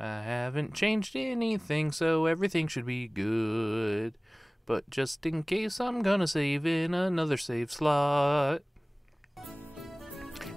I haven't changed anything, so everything should be good. But just in case, I'm gonna save in another save slot.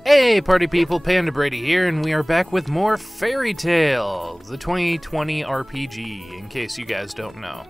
Hey, party people, Panda Brady here, and we are back with more Fairy Tail, the 2020 RPG, in case you guys don't know.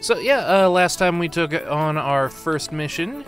So, yeah, uh, last time we took on our first mission,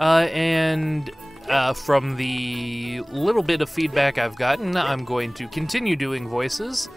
uh, and uh, from the little bit of feedback I've gotten, I'm going to continue doing voices.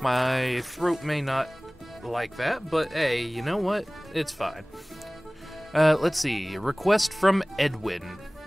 My throat may not like that, but hey, you know what? It's fine. Uh, let's see. Request from Edwin.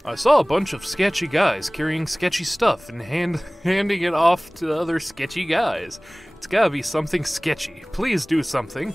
I saw a bunch of sketchy guys carrying sketchy stuff and hand handing it off to other sketchy guys. It's gotta be something sketchy. Please do something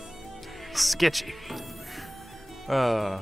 sketchy. Uh.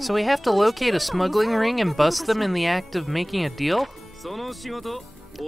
So we have to locate a smuggling ring and bust them in the act of making a deal?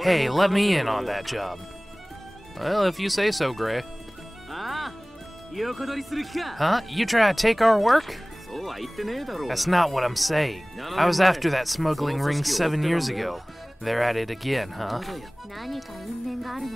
Hey, let me in on that job. Well, if you say so, Gray. Huh? You try to take our work? That's not what I'm saying. I was after that smuggling ring seven years ago. They're at it again, huh?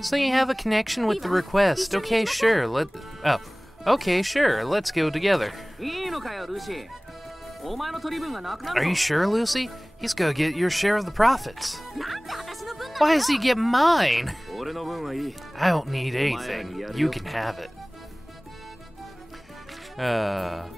So you have a connection with the request. Okay, sure. Let. Oh. Okay, sure. Let's go together. Are you sure, Lucy? He's gonna get your share of the profits. Why does he get mine? I don't need anything. You can have it. Uh.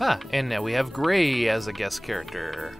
Ah, and now we have Gray as a guest character.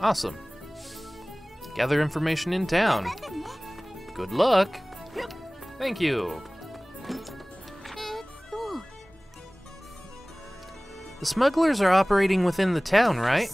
Awesome. Gather information in town. Good luck. Thank you. The smugglers are operating within the town, right?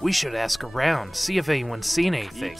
We should ask around, see if anyone's seen anything.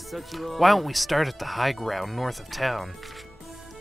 Why don't we start at the high ground north of town?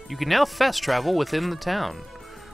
You can now fast travel within the town.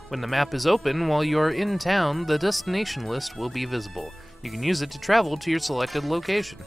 When the map is open while you are in town, the destination list will be visible. You can use it to travel to your selected location.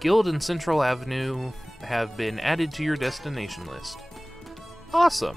Guild and Central Avenue have been added to your destination list. Awesome!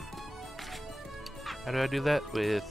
How do I do that? With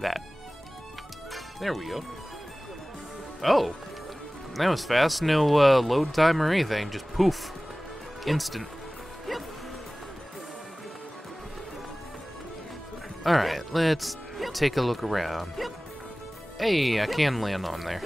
that. There we go. Oh. That was fast. No uh, load time or anything. Just poof. Instant. Alright, let's take a look around. Hey, I can land on there.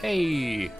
Hey!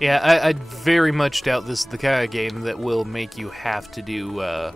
Yeah, I, I very much doubt this is the kind of game that will make you have to do, uh,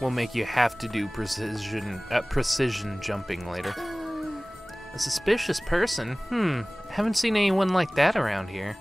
will make you have to do precision uh, precision jumping later. A suspicious person? Hmm, haven't seen anyone like that around here.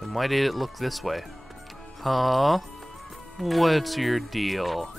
Then why did it look this way? Huh? What's your deal,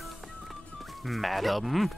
madam?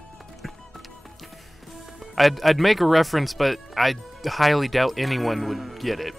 I'd, I'd make a reference, but I highly doubt anyone would get it.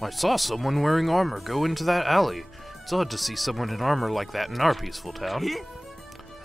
I saw someone wearing armor go into that alley. It's odd to see someone in armor like that in our peaceful town.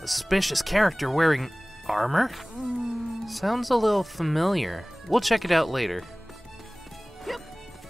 A suspicious character wearing armor? Sounds a little familiar. We'll check it out later.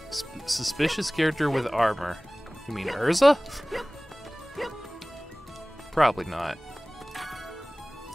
S suspicious character with armor. You mean Erza? Probably not.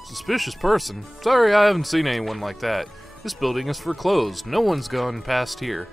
Suspicious person? Sorry, I haven't seen anyone like that. This building is for clothes. No one's gone past here.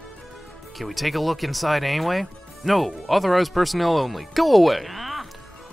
Can we take a look inside anyway? No, authorized personnel only. Go away!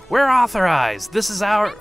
We're authorized! This is our...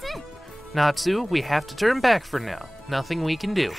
Natsu, we have to turn back for now. Nothing we can do.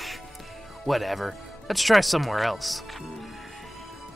Whatever. Let's try somewhere else.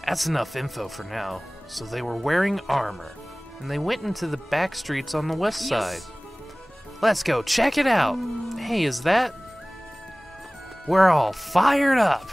That's enough info for now. So they were wearing armor, and they went into the back streets on the west side. Let's go check it out. Hey, is that... We're all fired up.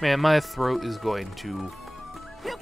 Man, my throat is going to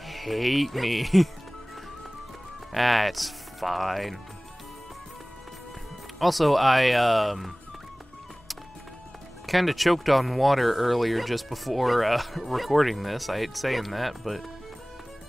hate me. That's fine. Also, I, um, kind of choked on water earlier just before uh, recording this. I hate saying that, but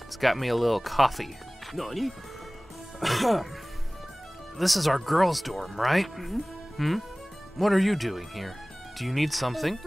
it's got me a little coffee. Nani? this is our girls' dorm, right? Hmm? What are you doing here? Do you need something?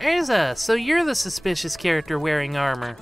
Erza, so you're the suspicious character wearing armor.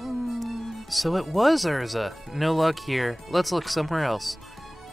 So it was Erza. No luck here. Let's look somewhere else.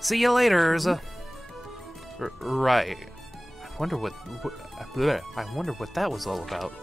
See you later, Erza. R right. I wonder what, what I wonder what that was all about.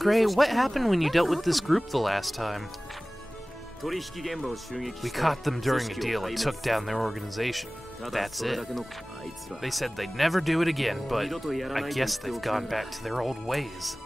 Gray, what happened when you dealt with this group the last time? We caught them during a deal and took down their organization. That's it. They said they'd never do it again, but I guess they've gone back to their old ways.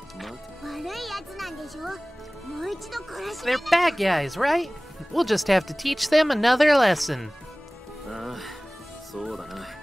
They're bad guys, right? We'll just have to teach them another lesson.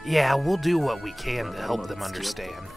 Yeah, we'll do what we can to help them understand.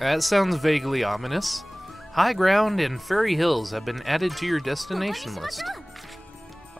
That sounds vaguely ominous. High ground and fairy hills have been added to your destination list.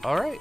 Alright.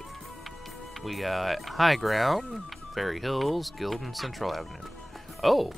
We got High Ground, Fairy Hills, Guild, and Central Avenue. Oh!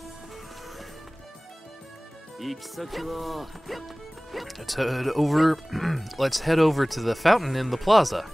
Let's head over. let's head over to the fountain in the plaza.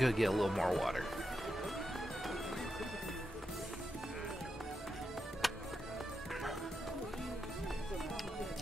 Go get a little more water.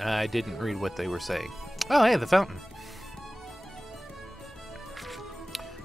I didn't read what they were saying. Oh, hey, the fountain.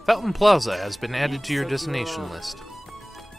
Fountain Plaza has been added to your destination list.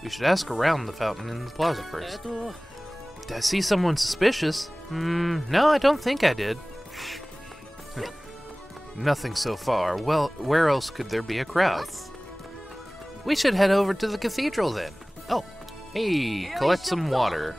We should ask around the fountain in the plaza first. Did I see someone suspicious? Mm, no, I don't think I did. Hmm. Nothing so far. Well, where else could there be a crowd? We should head over to the cathedral then. Oh, hey, collect some water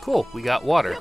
cool, we got water.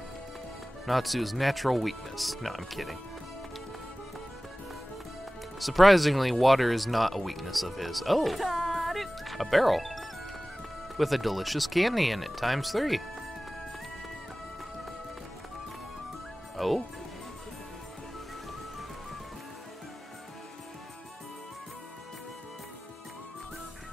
Natsu's natural weakness. No, I'm kidding. Surprisingly, water is not a weakness of his. Oh, a barrel with a delicious candy in it, times three. Oh?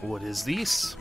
What is this?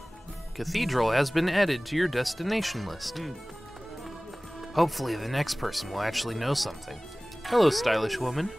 Cathedral has been added to your destination list. Hopefully, the next person will actually know something. Hello, stylish woman.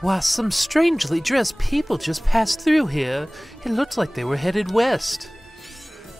Why, some strangely dressed people just passed through here. It looked like they were headed west.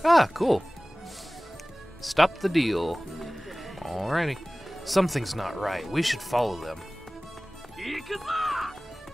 Ah, cool. Stop the deal. Alrighty. Something's not right. We should follow them.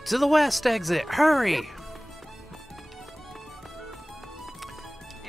To the west exit! Hurry!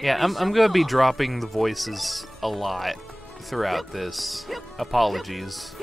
Yeah, I'm, I'm gonna be dropping the voices a lot throughout this. Apologies.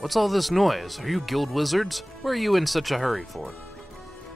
What's all this noise? Are you guild wizards? What are you in such a hurry for?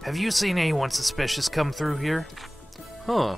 Have you seen anyone suspicious come through here? Huh.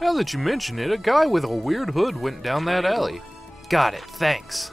Now that you mention it, a guy with a weird hood went down that alley. Got it, thanks.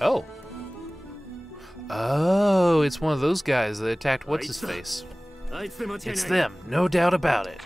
Oh. Oh, it's one of those guys that attacked what's his face. It's them, no doubt about it.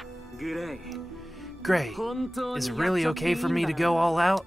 Gray, is it really okay for me to go all out?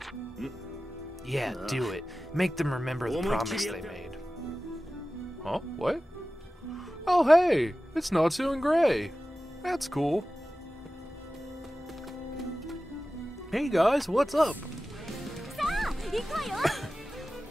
Yeah, do uh. it. Make them remember the promise they made. Huh? What? Oh, hey! It's Natsu and Gray! That's cool. Hey guys, what's up?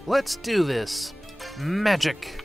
Let's do this. Magic.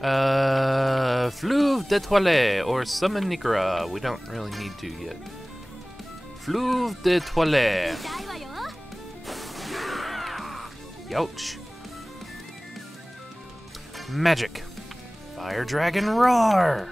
Uh, Fleuve d'Etoile or Summon Nikora. We don't really need to yet. Fleuve d'Etoile. Youch. Magic. Fire Dragon Roar.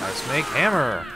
Ice Make Hammer.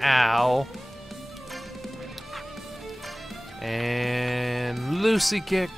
Ow. And Lucy kick.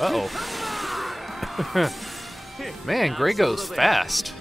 Uh oh. Man, Gray goes fast.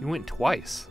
You went twice.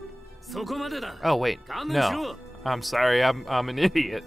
Oh wait, no. I'm sorry, I'm I'm an idiot.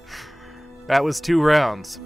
That was two rounds.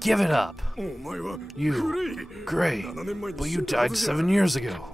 Give it up. You, Gray, but you died seven years ago.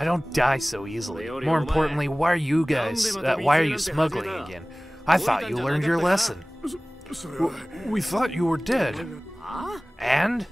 I don't die so easily. More importantly, why are you guys, uh, why are you smuggling again? I thought you learned your lesson. Uh, we thought you were dead. Ah? And?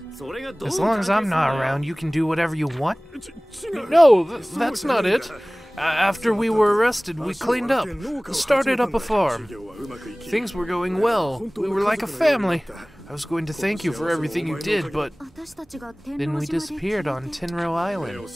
As long as I'm not around, you can do whatever you want? No, that's not it. After we were arrested, we cleaned up, started up a farm. Things were going well. We were like a family. I was going to thank you for everything you did, but then we disappeared on Tenro Island.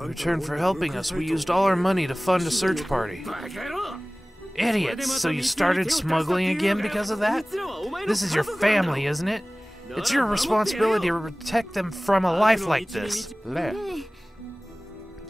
In return for helping us, we used all our money to fund a search party. Idiots! So you started smuggling again because of that? This is your family, isn't it? It's your responsibility to protect them from a life like this.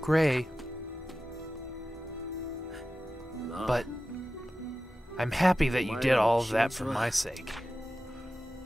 Gray Gray, but I'm happy that you did all of that for my sake.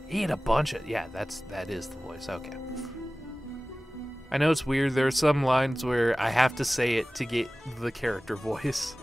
Eat a bunch of yeah, that's that is the voice. Okay. I know it's weird. There are some lines where I have to say it to get the character voice.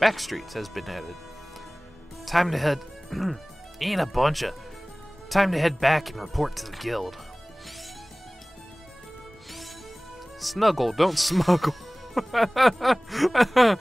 Backstreets has been added. Time to head. Eat a bunch of. Time to head back and report to the guild. Snuggle, don't smuggle. I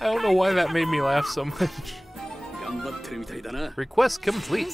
don't know why that made me laugh so much. Request complete.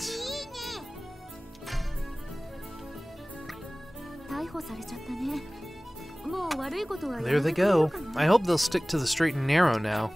There they go. I hope they'll stick to the straight and narrow now.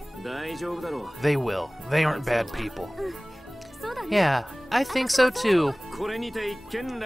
They will. They aren't bad people. Yeah, I think so too.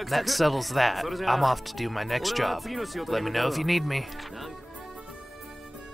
That settles that. I'm uh, off to do my next job. Let me know if you need me.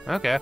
Okay.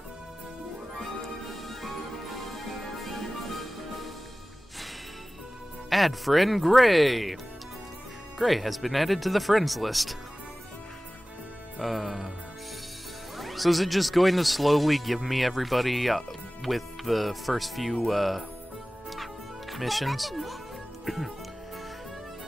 Add friend Gray! Gray has been added to the friends list. Uh, so is it just going to slowly give me everybody uh, with the first few uh, missions?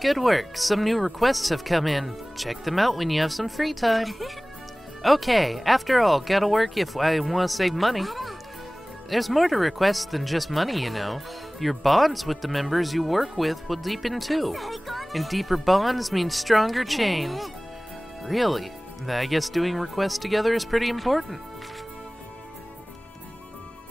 Good work. Some new requests have come in. Check them out when you have some free time. Okay, after all, gotta work if I want to save money. There's more to requests than just money, you know. Your bonds with the members you work with will deepen too. And deeper bonds mean stronger chains. Really? I guess doing requests together is pretty important.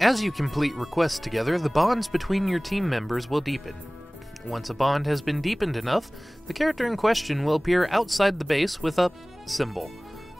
As you complete requests together, the bonds between your team members will deepen. Once a bond has been deepened enough, the character in question will appear outside the base with a symbol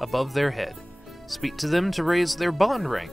above their head. Speak to them to raise their bond rank.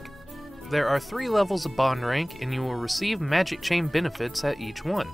There are three levels of bond rank, and you will receive magic chain benefits at each one.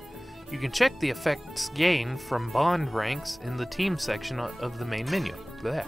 You can check the effects gained from bond ranks in the team section of the main menu. Bleh.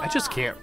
I just can't.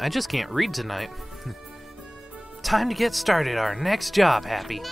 I just can't read tonight. Time to get started our next job, Happy.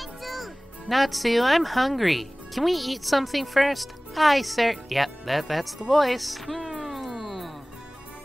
Natsu, I'm hungry. Can we eat something first? Hi, sir. Yep, that that's the voice. Hmm.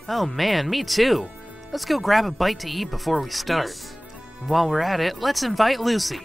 Oh man, me too. Let's go grab a bite to eat before we start. While we're at it, let's invite Lucy.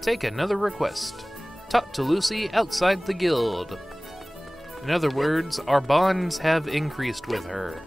Take another request. Talk to Lucy outside the guild. In other words, our bonds have increased with her.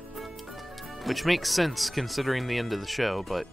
Which makes sense considering the end of the show, but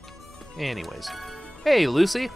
anyways. Hey, Lucy.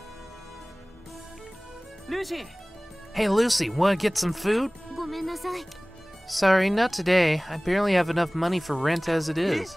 Lucy. Hey, Lucy, want to get some food? Sorry, not today. I barely have enough money for rent as it is.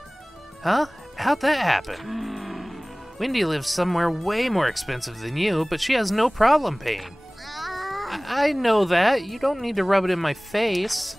Huh? How'd that happen? Wendy lives somewhere way more expensive than you, but she has no problem paying. Ah. I, I know that. You don't need to rub it in my face.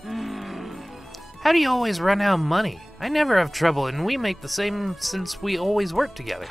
How do you always run out of money? I never have trouble, and we make the same since we always work together.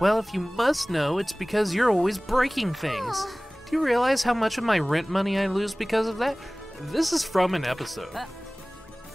Well, if you must know, it's because you're always breaking things. Do you realize how much of my rent money I lose because of that? This is from an episode.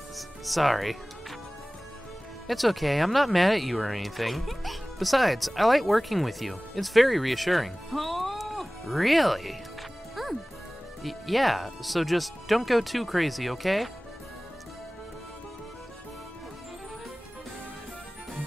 S- sorry. It's okay, I'm not mad at you or anything. Besides, I like working with you. It's very reassuring. Really? Hmm. Y- yeah, so just don't go too crazy, okay?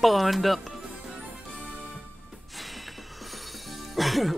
Bond up.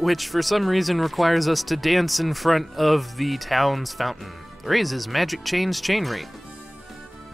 Which, for some reason, requires us to dance in front of the town's fountain. Raises Magic Chain's chain rate.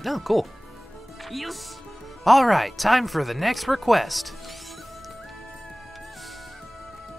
Oh, cool. よし Alright, time for the next request.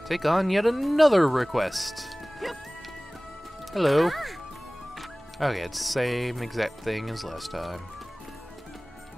Take on yet another request. Yep. Hello. Ah. Okay, it's the same exact thing as last time.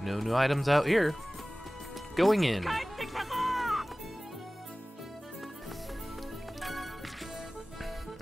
No new items out here. Going in.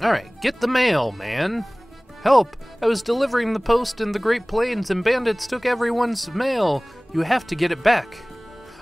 Alright, get the mail, man. Help! I was delivering the post in the Great Plains and bandits took everyone's mail. You have to get it back.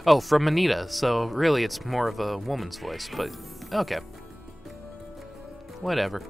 Oh, from Anita, so really it's more of a woman's voice, but okay. Whatever.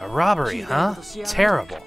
A robbery, huh? Terrible.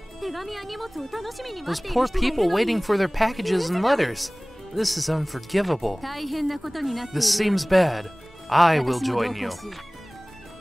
Those poor people waiting for their packages and letters. This is unforgivable. This seems bad. I will join you.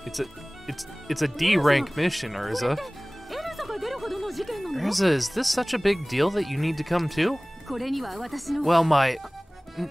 It's a it's it's a D rank mission, Erza. Erza, is this such a big deal that you need to come too? Well, my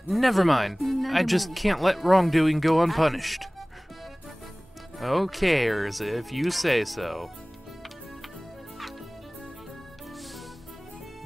never mind. I just can't let wrongdoing go unpunished. Okay, Erza, if you say so.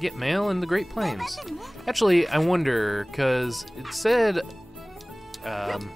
Get mail in the Great Plains. Actually, I wonder, because it said. Um,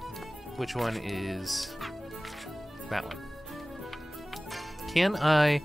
which one is. That one. Can I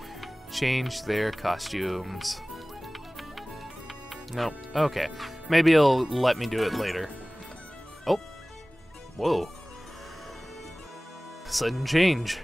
change their costumes? No. Okay. Maybe it'll let me do it later. Oh. Whoa. Sudden change.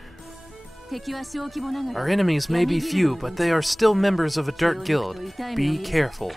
Our enemies may be few, but they are still members of a dirt guild. Be careful.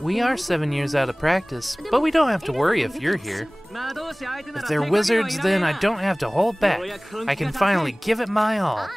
We are seven years out of practice, but we don't have to worry if you're here. If they're wizards, then I don't have to hold back. I can finally give it my all.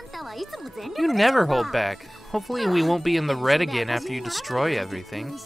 You never hold back. Hopefully we won't be in the red again after you destroy everything.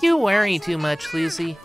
You worry too much, Lucy.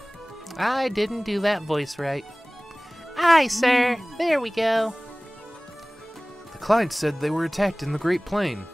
I didn't do that voice right. Aye, sir. There we go. Clyde said they were attacked in the Great Plain.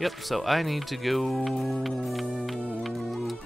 Yep, so I need to go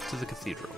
to the cathedral.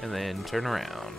And then turn around.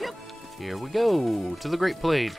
Yep. Here we go, to the Great Plain.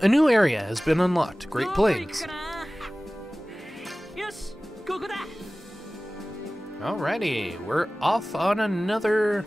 A new area has been unlocked, Great Plains. Alrighty, we're off on another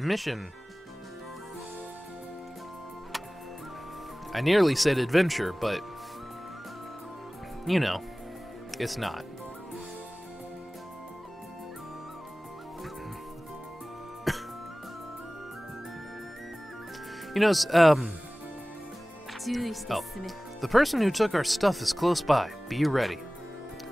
mission. I nearly said adventure, but you know, it's not. you know, um, oh, the person who took our stuff is close by. Be ready.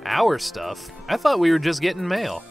Our stuff? I thought we were just getting mail.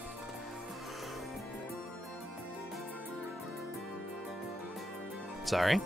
Sorry.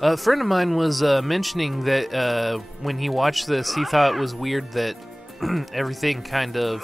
A friend of mine was uh, mentioning that uh, when he watched this, he thought it was weird that everything kind of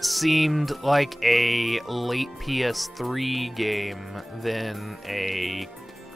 seemed like a late PS3 game than a,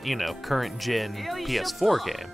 you know, current gen PS4 game.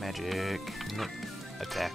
Magic. Attack.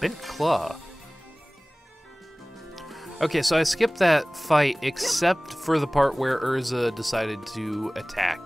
Bent Claw. Okay, so I skipped that fight except for the part where Erza decided to attack.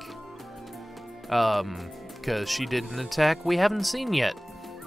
Um, because she did an attack we haven't seen yet.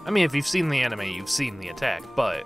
I mean, if you've seen the anime, you've seen the attack, but...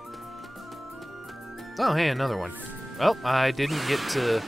Oh, hey, another one. Well, I didn't get to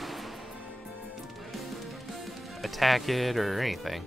attack it or anything.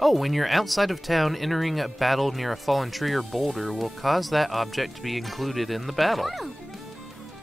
Oh, when you're outside of town, entering a battle near a fallen tree or boulder will cause that object to be included in the battle. Oh.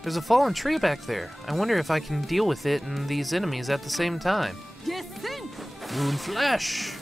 There's a fallen tree back there. I wonder if I can deal with it and these enemies at the same time. Yes, then. Moon Flash.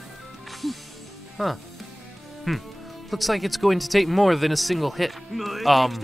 huh. Hmm. Looks like it's going to take more than a single hit. Um.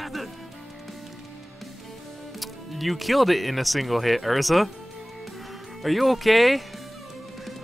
You killed it in a single hit, Erza. Are you okay?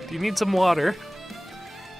Do you need some water?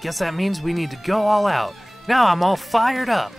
Guess that means we need to go all out. Now I'm all fired up.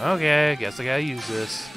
Okay, guess I gotta use this.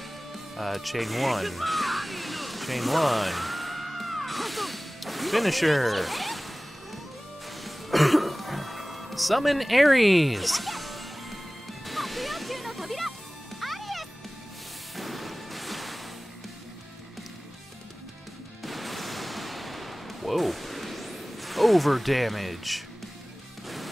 Uh, chain one. Chain one. Finisher. Summon Aries. Whoa over damage.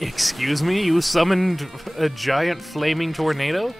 Excuse me, you summoned a giant flaming tornado?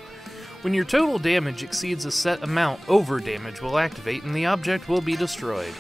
When your total damage exceeds a set amount, over damage will activate and the object will be destroyed.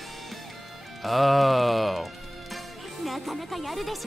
Oh.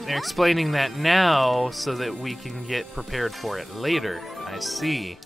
They're explaining that now so that we can get prepared for it later. I see.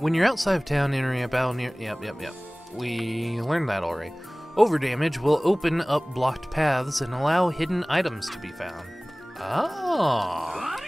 When you're outside of town entering a battle near... Yep, yep, yep. We learned that already. Overdamage will open up blocked paths and allow hidden items to be found. Ah!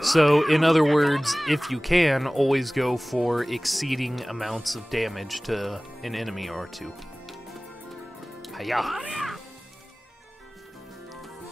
so, in other words, if you can, always go for exceeding amounts of damage to an enemy or two.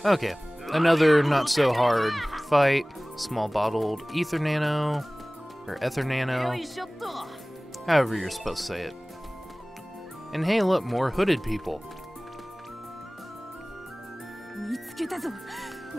Okay, another not-so-hard fight small bottled ether nano, or ether nano, however you're supposed to say it. And hey, look, more hooded people.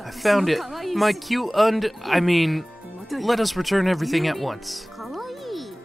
I found it. My cute und, I mean, let us return everything at once.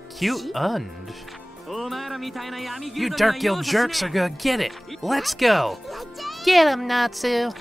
Cute und? You dark guild jerks are gonna get it. Let's go. Get him, Natsu.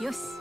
Yes.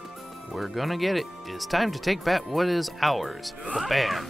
We're gonna get it. It's time to take back what is ours. The bam.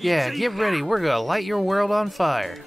Yeah, get ready. We're gonna light your world on fire.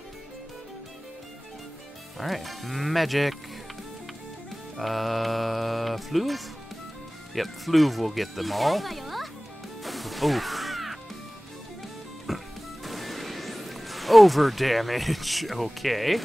Alright. Magic. Uh, Fluv? Yep, Fluv will get them all. Oof. Over damage. okay.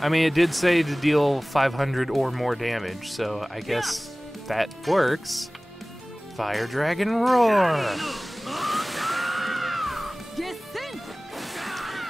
I mean, it did say to deal 500 or more damage, so I guess that works. Fire Dragon Roar.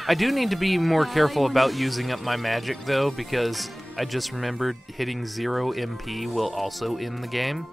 I do need to be more careful about using up my magic, though, because I just remembered hitting 0 MP will also end the game.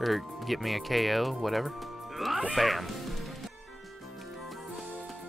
Or get me a KO, whatever. Well, bam.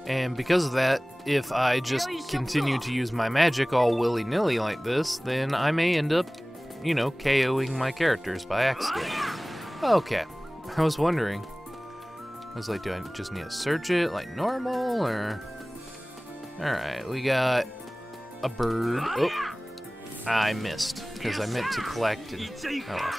And because of that, if I just continue to use my magic all willy-nilly like this, then I may end up, you know, KOing my characters by accident. Okay, I was wondering. I was like, do I just need to search it like normal, or... Alright, we got a bird. Oh, I missed, because I meant to collect it. Oh well.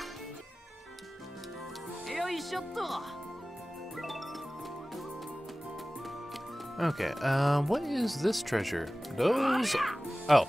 Okay, um, what is this treasure? Those... Oh.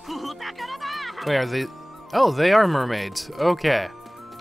Wait, are they... Oh, they are mermaids. Okay.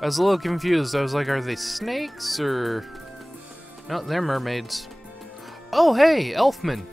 I was a little confused. I was like, are they snakes, or... No, they're mermaids. Oh, hey, Elfman!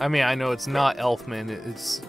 I mean, I know it's not Elfman, it's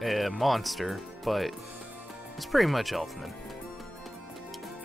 a monster, but it's pretty much Elfman.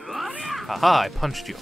Haha, I punched you.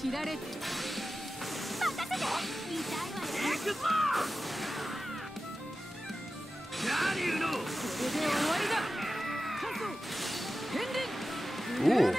Ooh.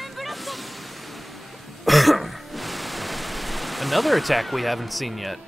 Another attack we haven't seen yet.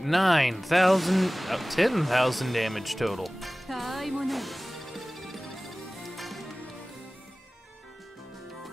9,000, oh, 10,000 damage total.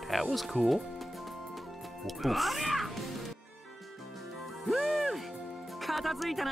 That was cool. Oof.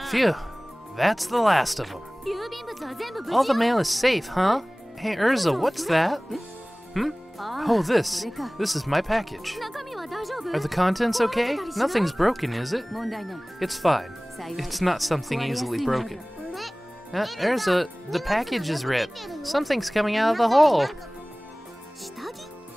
Phew. That's the last of them. All the mail is safe, huh? Hey, Erza, what's that? Hmm? hmm? Ah, oh, this. This is my package. Are the contents okay? Nothing's broken, is it? It's fine. It's not something easily broken. Uh, Erza, the package is ripped. Something's coming out of the hole.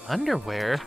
Underwear?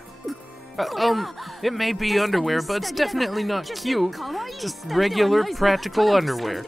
Uh, um, it may be underwear, but it's definitely not cute. Just regular, practical underwear.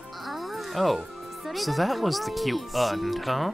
Oh, so that was the cute und, huh?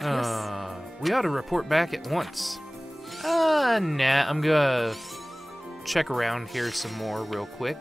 uh, we ought to report back at once. Uh, nah, I'm gonna check around here some more real quick.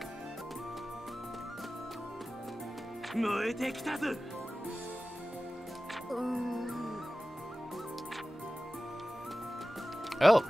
Oh,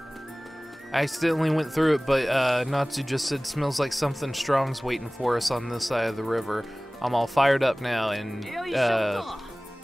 I accidentally went through it, but uh, Natsu just said, smells like something strong's waiting for us on this side of the river. I'm all fired up now, and uh,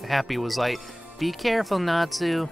Happy was like, be careful, Natsu.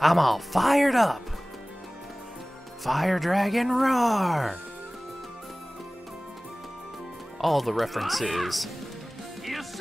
I'm all fired up. Fire Dragon Roar! All the references.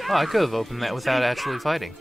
Oh, I could have opened that without actually fighting.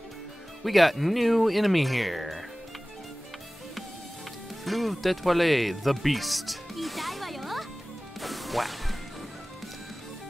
We got new enemy here. Fleuve d'Etoile, the beast. Wow.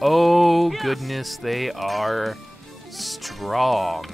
Oh goodness, they are strong.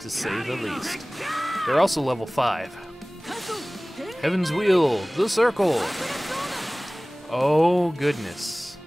To say the least. They're also level 5. Heaven's Wheel, the circle. Oh goodness.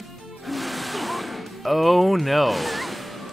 Oh no.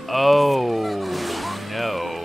Oh no.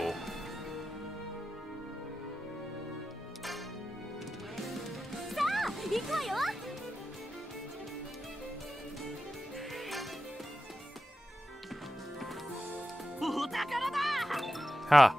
Ha.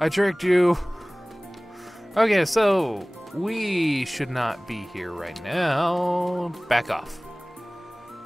I tricked you. Okay, so we should not be here right now. Back off.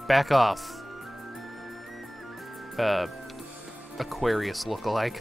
Back off. Uh, Aquarius look-alike.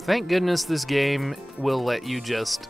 Thank goodness this game will let you just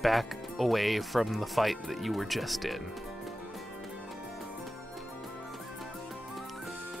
back away from the fight that you were just in.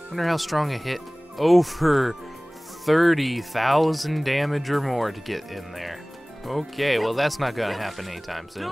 Wonder how strong a hit over 30,000 damage or more to get in there. Okay, well that's not gonna happen anytime soon.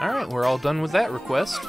Alright, we're all done with that request.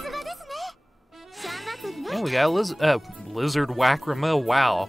And we got Liz uh, Lizard Wackrama, wow.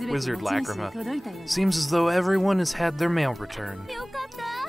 Wizard Lacrima. Seems as though everyone has had their mail returned.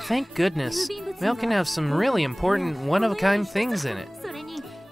Thank goodness. Mail can have some really important, one-of-a-kind things in it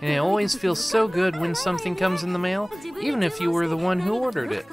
and it always feels so good when something comes in the mail, even if you were the one who ordered it.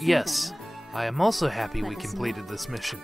Yes, I am also happy we completed this mission.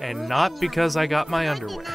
And not because I got my underwear.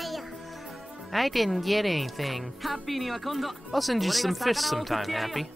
I didn't get anything. I'll send you some fish sometime, Happy.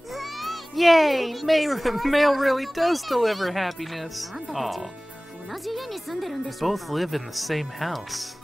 Yay! mail really does deliver happiness. Aw. Both live in the same house.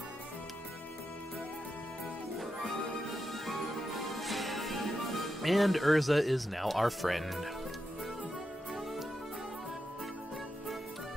And Erza is now our friend.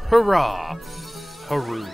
Hurrah! Haru.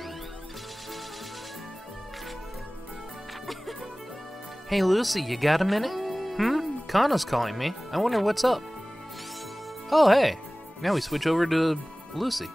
hey Lucy, you got a minute? Hmm? Cana's calling me. I wonder what's up. Oh, hey. Now we switch over to Lucy.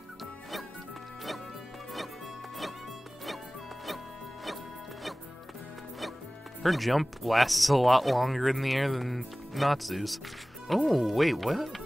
Her jump lasts a lot longer in the air than Natsu's. Oh, wait, what?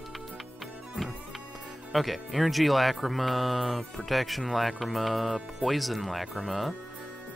okay, Energy Lacrima, Protection Lacrima, Poison Lacrima.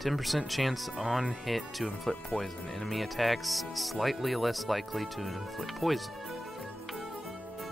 10% chance on hit to inflict poison. Enemy attacks slightly less likely to inflict poison.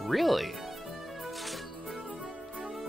Really?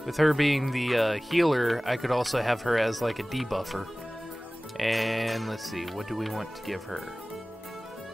With her being the uh, healer, I could also have her as like a debuffer. And let's see, what do we want to give her?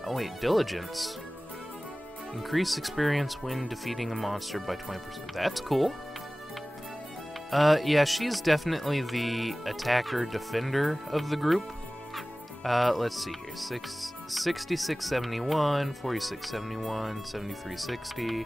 Oh wait, diligence. Increase experience when defeating a monster by 20%. That's cool. Uh, yeah, she's definitely the attacker defender of the group. Uh, let's see here. Six, 6671, 4671, 7360.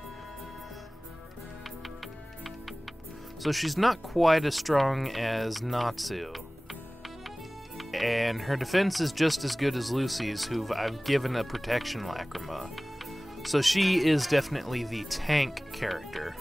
So she's not quite as strong as Natsu. And her defense is just as good as Lucy's, who I've given a protection lacrima. So she is definitely the tank character.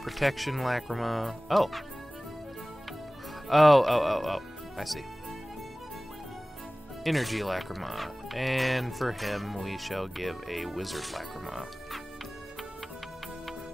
Protection lacrima. Oh. Oh, oh, oh, oh. I see. Energy lacrima. And for him, we shall give a wizard lacrima.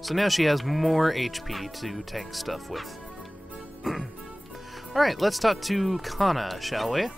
So now she has more HP to tank stuff with. Alright, let's talk to Cana, shall we?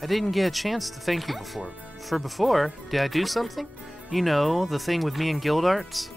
I didn't get a chance to thank you before. For before, did I do something? You know, the thing with me and Guild Arts?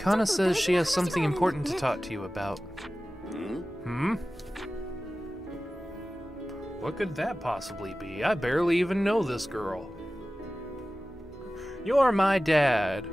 Cana says she has something important to talk to you about. Hmm? hmm? What could that possibly be? I barely even know this girl. You're my dad.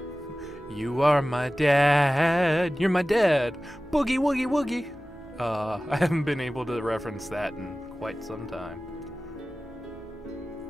You are my dad. You're my dad. Boogie woogie woogie. Uh, I haven't been able to reference that in quite some time.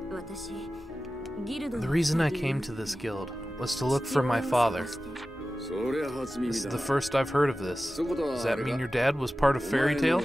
The reason I came to this guild was to look for my father. This is the first I've heard of this. Does that mean your dad was part of Fairy Tail?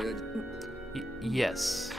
Y yes.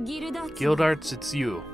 Gildarts, it's you.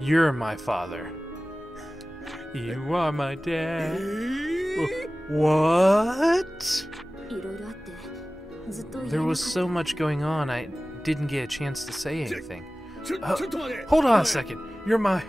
You're my father. You are my dad. What? There was so much going on, I didn't get a chance to say anything. Uh, hold on a second. You're my.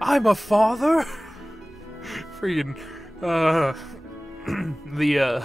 I'm a father? Freaking. Uh. the, uh.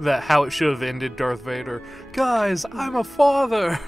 That how it should have ended, Darth Vader. Guys, I'm a father!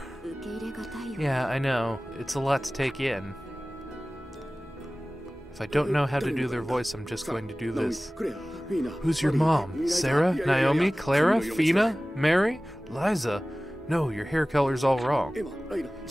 yeah, I know. It's a lot to take in. If I don't know how to do their voice, I'm just going to do this. Who's your mom? Sarah? Naomi? Clara? Fina? Mary? Liza? No, your hair color's all wrong.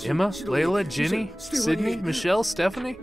Emma? Layla? Ginny? Sydney? Michelle? Stephanie?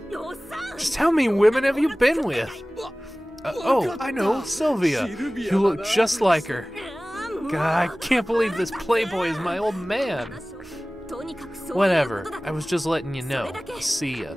Just how many women have you been with? Uh, oh, I know, Sylvia. You look just like her. God, I can't believe this playboy is my old man. Whatever, I was just letting you know. See ya.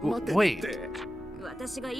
W wait.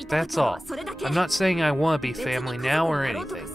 That's all. I'm not saying I want to be family now or anything.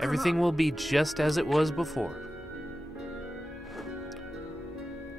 Everything will be just as it was before.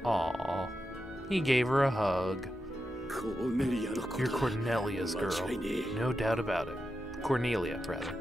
Aw, he gave her a hug. You're Cornelia's girl, no doubt about it. Cornelia, rather.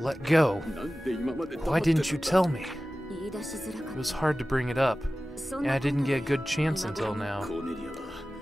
Let go. Why didn't you tell me? It was hard to bring it up and I didn't get a good chance until now.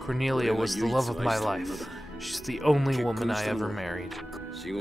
Cornelia was the love of my life. She's the only woman I ever married. She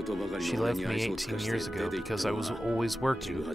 left me 18 years ago because I was always working.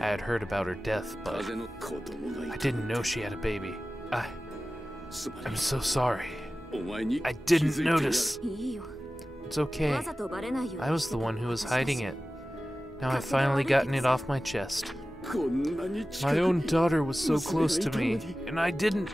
I had heard about her death, but I didn't know she had a baby. I... I'm so sorry. I didn't notice. It's okay. I was the one who was hiding it. Now I've finally gotten it off my chest. My own daughter was so close to me, and I didn't.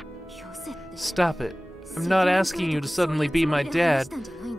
Stop it. I'm not asking you to suddenly be my dad.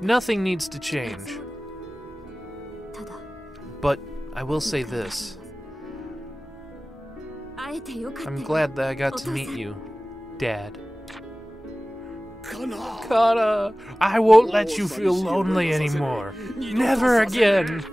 Nothing needs to change. But I will say this. I'm glad that I got to meet you, Dad. Cana! I won't let you feel lonely anymore. Never again!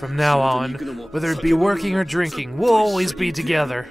From now on, whether it be working or drinking, we'll always be together.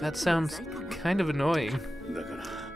That sounds kind of annoying.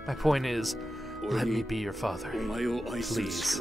My point is, let me be your father. Please.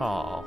Aw.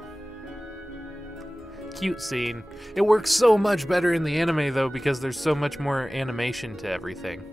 Cute scene. It works so much better in the anime, though, because there's so much more animation to everything.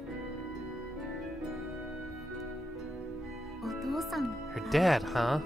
Her dad, huh?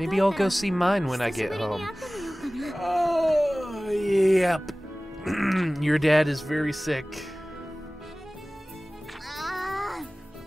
Maybe I'll go see mine when I get home. Oh, yep. Your dad is very sick.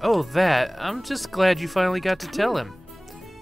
Oh, that. I'm just glad you finally got to tell him.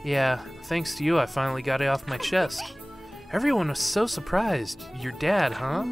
Yeah, thanks to you, I finally got it off my chest. Everyone was so surprised. Your dad, huh?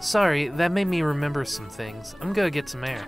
Sorry, that made me remember some things. I'm gonna get some air.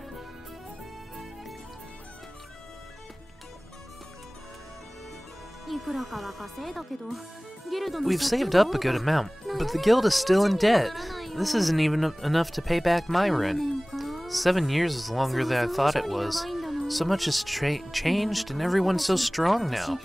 We've saved up a good amount, but the guild is still in debt. This isn't even enough to pay back my rent. Seven years is longer than I thought it was. So much has changed and everyone's so strong now.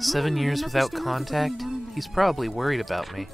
Seven years without contact? He's probably worried about me.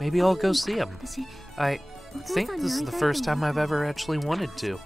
Maybe I'll go see him. I think this is the first time I've ever actually wanted to.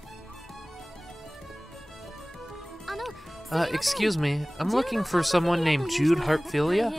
Uh, excuse me, I'm looking for someone named Jude Heartfilia.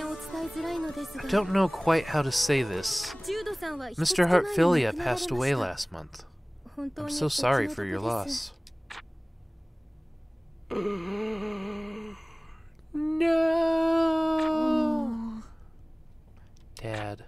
I don't know quite how to say this. Mr. Heartfilia passed away last month. I'm so sorry for your loss. No. Dad.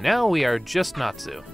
Now we are just Natsu.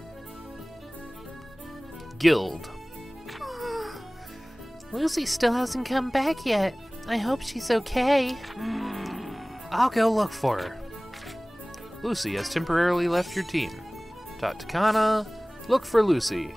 Guild. Lucy still hasn't come back yet. I hope she's okay. Hmm, I'll go look for her. Lucy has temporarily left your team. Tatakana, look for Lucy.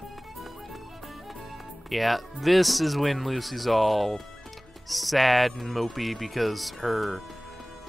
Yeah, this is when Lucy's all sad and mopey because her,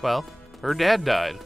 well, her dad died.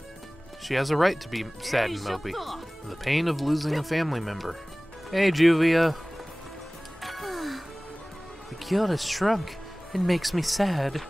She has a right to be sad and mopey. The pain of losing a family member. Hey, Juvia. Guild has shrunk. It makes me sad.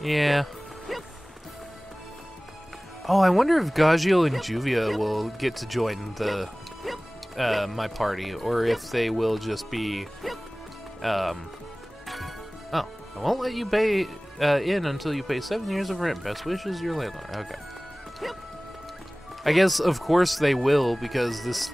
Yeah. Oh, I wonder if Gajeel and Juvia will get to join the uh, my party, or if they will just be. Um. Oh, I won't let you pay uh, in until you pay seven years of rent. Best wishes, your landlord. Okay. I guess, of course, they will because this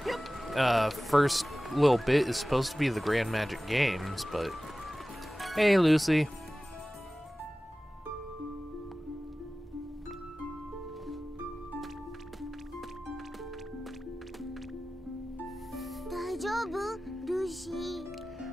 uh, first little bit is supposed to be the Grand Magic Games, but... Hey, Lucy.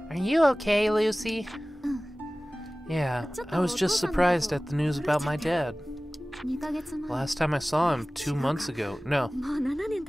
Are you okay, Lucy? Yeah, I was just surprised at the news about my dad. Last time I saw him, two months ago. No,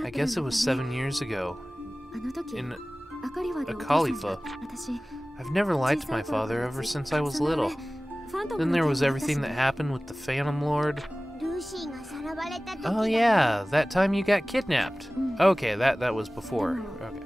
I guess it was seven years ago. In a I've never liked my father ever since I was little. Then there was everything that happened with the Phantom Lord. Oh yeah, that time you got kidnapped. Mm. Okay, that, that was before. Okay.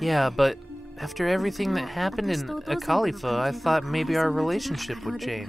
Yeah, but after everything that happened in Acalypha, I thought maybe our relationship would change.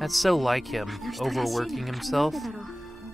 That's so like him, overworking himself.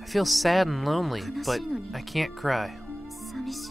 I feel sad and lonely, but I can't cry.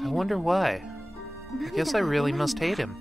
I wonder why. I guess I really must hate him.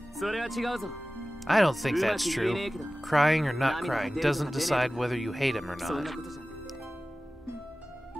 I don't think that's true. Crying or not crying doesn't decide whether you hate him or not.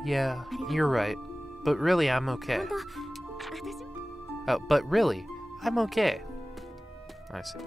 Yeah, you're right. But really, I'm okay. Oh, but really, I'm okay. I see.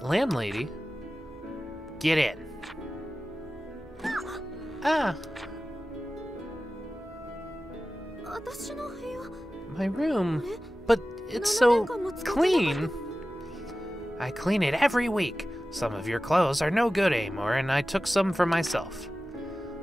Landlady? Get in. Ah my room, but it's so clean. I clean it every week. Some of your clothes are no good anymore, and I took some for myself.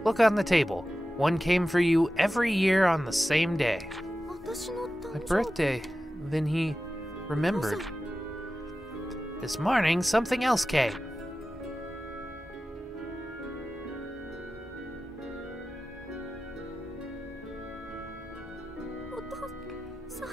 Look on the table. One came for you every year on the same day. My birthday. Then he remembered. This morning, something else came.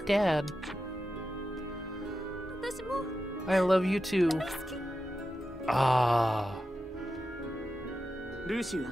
Dad. I love you too. Ah. Lucy.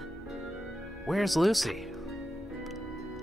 Where's Lucy?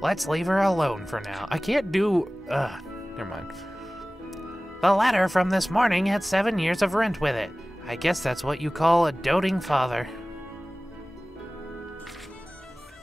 Let's leave her alone for now. I can't do... Ah, never mind. The letter from this morning had seven years of rent with it. I guess that's what you call a doting father.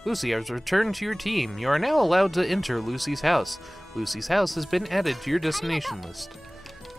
Lucy has returned to your team. You are now allowed to enter Lucy's house. Lucy's house has been added to your destination list.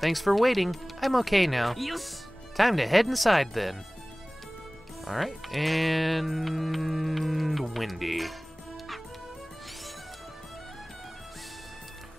Thanks for waiting. I'm okay now. よし Time to head inside then. Alright, and Wendy.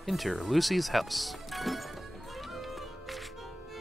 Enter Lucy's house.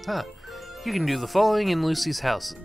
Huh. You can do the following in Lucy's house.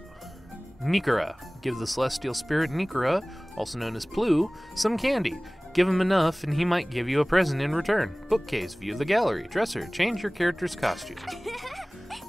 Nikora. Give the celestial spirit Nikora, also known as Plu, some candy. Give him enough, and he might give you a present in return. Bookcase, view the gallery. Dresser, change your character's costume.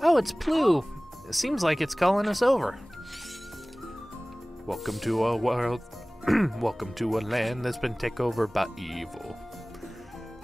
Oh, it's Plu. It seems like it's calling us over. Welcome to a world. Welcome to a land that's been taken over by evil.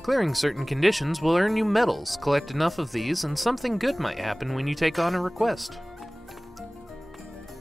Clearing certain conditions will earn you medals. Collect enough of these, and something good might happen when you take on a request.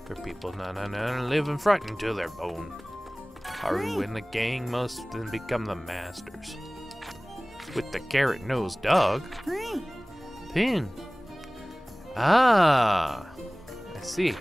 For people na na na living frightened to their bone. Haru and the gang must then become the masters. With the carrot nose dog. Pin. Ah, I see.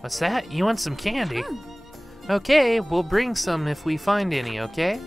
What's that? You want some candy? Okay, we'll bring some if we find any, okay?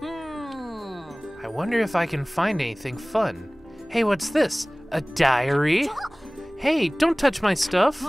I wonder if I can find anything fun. Hey, what's this? A diary? Hey, don't touch my stuff.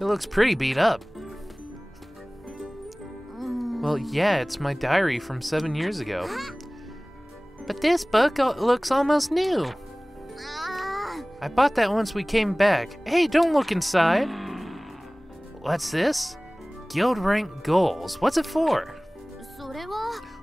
It looks pretty beat up. Mm. Well, yeah, it's my diary from seven years ago. But this book looks almost new. Ah. I bought that once we came back. Hey, don't look inside. What's this? Guild rank goals. What's it for?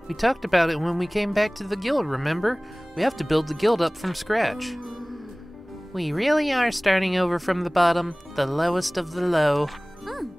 We talked about it when we came back to the guild, remember? We have to build the guild up from scratch. Mm. We really are starting over from the bottom, the lowest of the low. Hmm.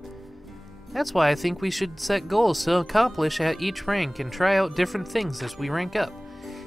That's why I think we should set goals to accomplish at each rank and try out different things as we rank up.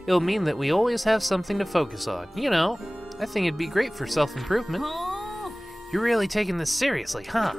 It'll mean that we always have something to focus on. You know, I think it'd be great for self-improvement. Oh. You're really taking this seriously, huh?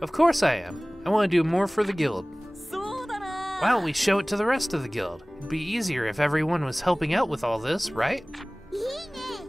Of course I am. I want to do more for the guild. So Why don't we show it to the rest of the guild? It'd be easier if everyone was helping out with all this, right?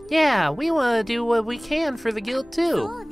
Yeah, we want to do what we can for the guild too.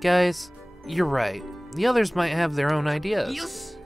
Guys, you're right. The others might have their own ideas.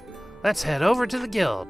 Let's head over to the guild.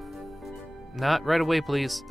Not right away, please.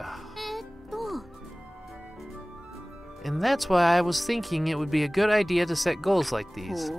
And that's why I was thinking it would be a good idea to set goals like these.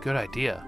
Good idea.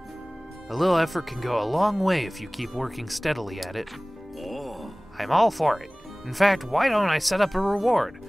A little effort can go a long way if you keep working steadily at it. Oh. I'm all for it. In fact, why don't I set up a reward?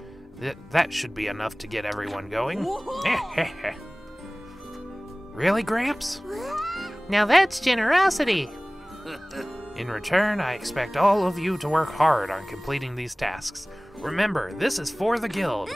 That, that should be enough to get everyone going. really, Gramps? Now that's generosity. In return, I expect all of you to work hard on completing these tasks. Remember, this is for the guild.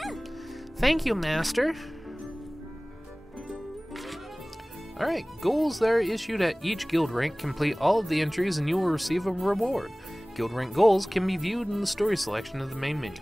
Thank you, Master. Alright, goals that are issued at each guild rank complete all of the entries and you will receive a reward. Guild rank goals can be viewed in the story selection of the main menu.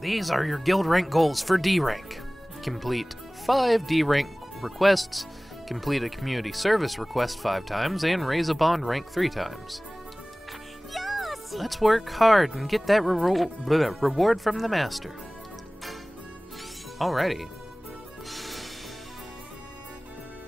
These are your guild rank goals for D rank. Complete 5 D rank requests, complete a community service request 5 times, and raise a bond rank 3 times. Let's work hard and get that reward from the master. Alrighty.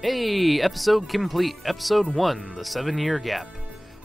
Hey, episode complete. Episode 1, The Seven Year Gap.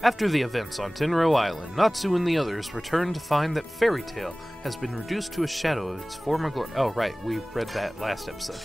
After the events on Tenro Island, Natsu and the others return to find that Fairy Tail has been reduced to a shadow of its former glory. Oh, right, we read that last episode.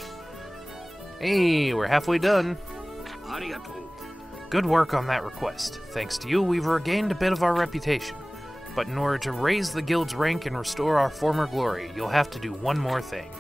Hey, we're halfway done. Good work on that request. Thanks to you, we've regained a bit of our reputation. But in order to raise the guild's rank and restore our former glory, you'll have to do one more thing.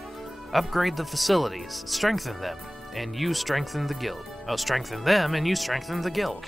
Upgrade the facilities, strengthen them, and you strengthen the guild. Oh, strengthen them, and you strengthen the guild.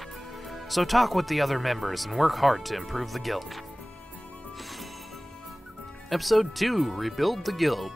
So talk with the other members and work hard to improve the guild. Episode 2 Rebuild the Guild.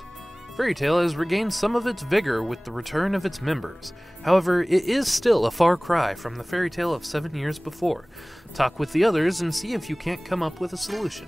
Fairy Tail has regained some of its vigor with the return of its members. However, it is still a far cry from the Fairy Tail of seven years before. Talk with the others and see if you can't come up with a solution.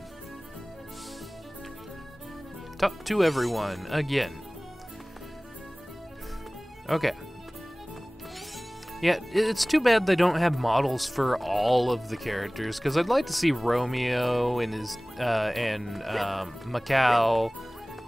Talk to everyone again. Okay. Yeah, it's too bad they don't have models for all of the characters because I'd like to see Romeo and his uh, and um, Macao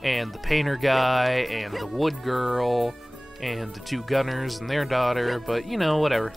and the painter guy and the wood girl and the two gunners and their daughter, but you know, whatever.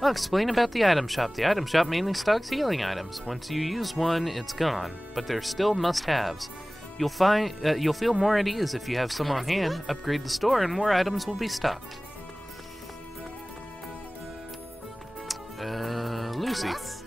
I'll explain about the item shop. The item shop mainly stocks healing items. Once you use one, it's gone, but they're still must-haves. You'll find uh, you'll feel more at ease if you have some on hand. Upgrade the store and more items will be stocked. Uh, Lucy. Yes?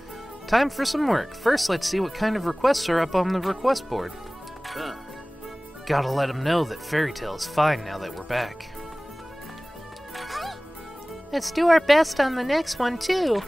Time for some work. First, let's see what kind of requests are up on the request board. Huh. Gotta let them know that Fairy Tail is fine now that we're back. Hi. Let's do our best on the next one, too.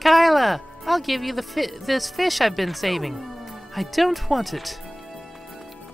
Kyla, I'll give you the fi this fish I've been saving. I don't want it.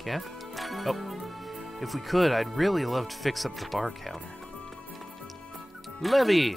Yeah? Oh. If we could, I'd really love to fix up the bar counter. Levy!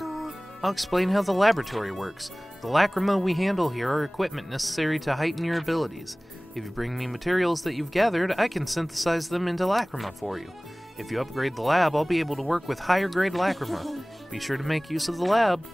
I'll explain how the laboratory works. The lacrima we handle here are equipment necessary to heighten your abilities. If you bring me materials that you've gathered, I can synthesize them into lacrima for you. If you upgrade the lab, I'll be able to work with higher grade lacrima. Be sure to make use of the lab.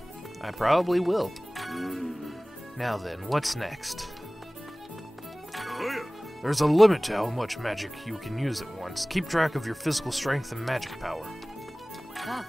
I probably will. Now then, what's next? There's a limit to how much magic you can use at once. Keep track of your physical strength and magic power. Ah.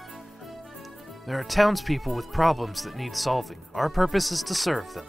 There are townspeople with problems that need solving. Our purpose is to serve them.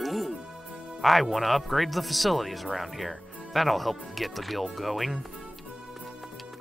おう I want to upgrade the facilities around here. That'll help get the guild going.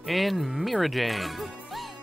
And Mirajane.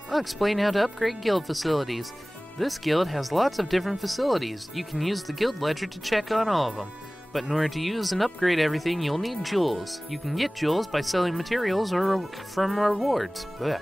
I'll explain how to upgrade guild facilities. This guild has lots of different facilities. You can use the guild ledger to check on all of them. But in order to use and upgrade everything, you'll need jewels. You can get jewels by selling materials or from rewards. Blech.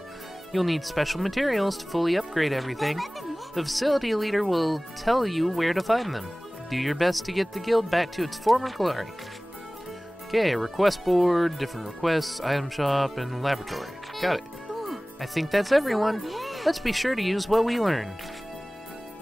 You'll need special materials to fully upgrade everything. The facility leader will tell you where to find them. Do your best to get the guild back to its former glory. Okay, request board, different requests, item shop, and laboratory. Got it. I think that's everyone. Let's be sure to use what we learned.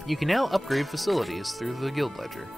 You can now upgrade facilities through the Guild Ledger.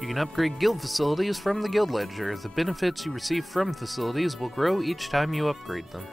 You can upgrade guild facilities from the Guild Ledger. The benefits you receive from facilities will grow each time you upgrade them.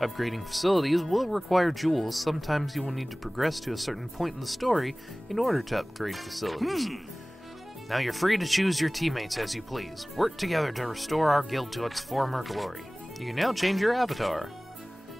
Upgrading facilities will require jewels. Sometimes you will need to progress to a certain point in the story in order to upgrade facilities. Hmm. Now you're free to choose your teammates as you please. Work together to restore our guild to its former glory. You can now change your avatar.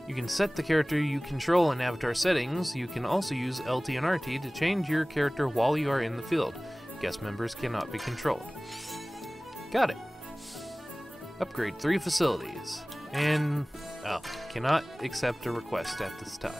You can set the character you control in avatar settings. You can also use LT and RT to change your character while you are in the field. Guest members cannot be controlled. Got it. Upgrade three facilities. And... Oh, cannot accept a request at this time.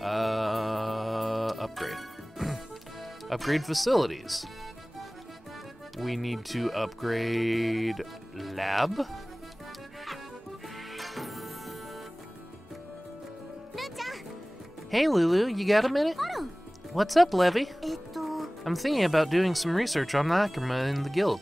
Uh, upgrade. upgrade facilities. We need to upgrade lab. Hey, Lulu, you got a minute? What's up, Levy? I'm thinking about doing some research on Nakama in the guild.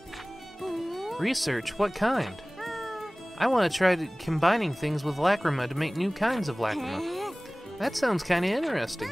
Research? What kind? I want to try to combining things with Lacrima to make new kinds of へ Lacrima. That sounds kind of interesting.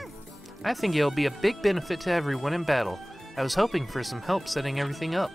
I think it'll be a big benefit to everyone in battle. I was hoping for some help setting everything up.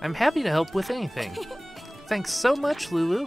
I'm happy to help with anything. Thanks so much, Lulu.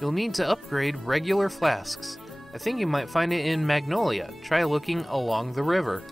You'll need to upgrade regular flasks. I think you might find it in Magnolia. Try looking along the river.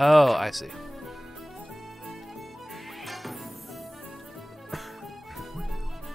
Oh, I see.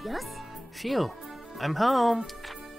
Yes? Phew, I'm home.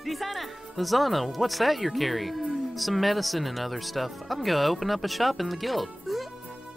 Lisanna. Lisanna, what's that you're carrying? Mm. Some medicine and other stuff. I'm gonna open up a shop in the guild.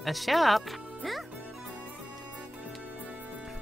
A shop?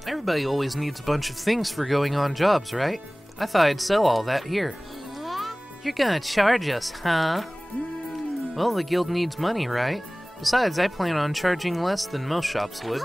Everybody always needs a bunch of things for going on jobs, right? I thought I'd sell all that here. Yeah. You're gonna charge us, huh? Mm. Well, the guild needs money, right? Besides, I plan on charging less than most shops would.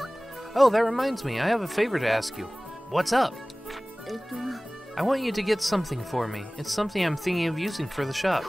Oh, that reminds me, I have a favor to ask you. What's up? I want you to get something for me. It's something I'm thinking of using for the shop.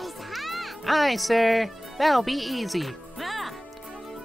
Aye, sir. That'll be easy.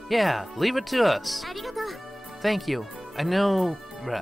Yeah, leave it to us. Thank you. I know...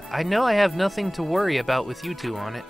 I know I have nothing to worry about with you two on it.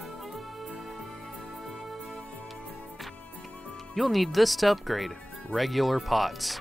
You'll need this to upgrade. Regular pots.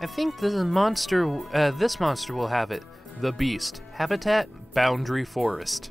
I think the monster, uh, this monster will have it. The Beast. Habitat, Boundary Forest.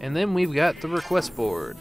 And then we've got the request board.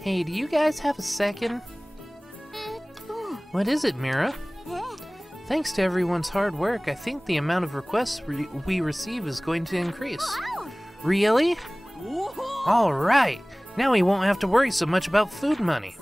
Hey, do you guys have a second? What is it, Mira? Thanks to everyone's hard work, I think the amount of requests re we receive is going to increase. Really? Alright! Now he won't have to worry so much about food money.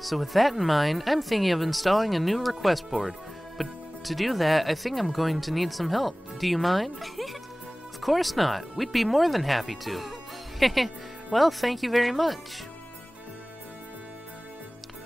So with that in mind, I'm thinking of installing a new request board. But to do that, I think I'm going to need some help. Do you mind? of course not. We'd be more than happy to. well, thank you very much.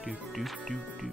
Do, do, do, do.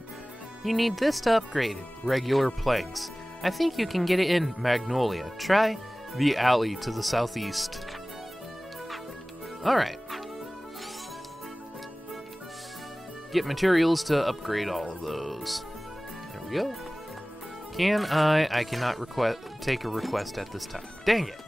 You need this to upgrade it. Regular planks. I think you can get it in Magnolia. Try the alley to the southeast. Alright. Get materials to upgrade all of those. There we go. Can I? I cannot request take a request at this time. Dang it.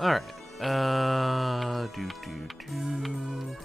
All right. Uh, do do do.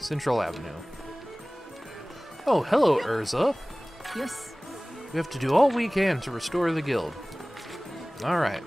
Central Avenue. Oh, hello, Erza. Yes. We have to do all we can to restore the guild. All right.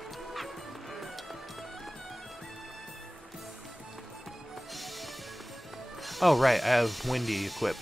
Oh, right. I have Wendy equipped.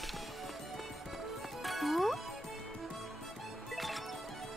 お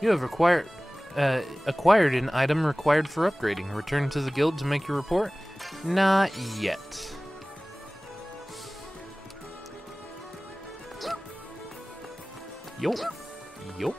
You have acquired uh, acquired an item required for upgrading. Return to the guild to make your report. Not yet. Yo. Yo.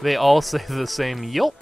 They all say the same yo.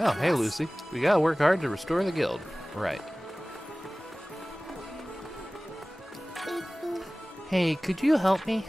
Oh, hey, Lucy. We gotta work hard to restore the guild. Right. Hey, could you help me?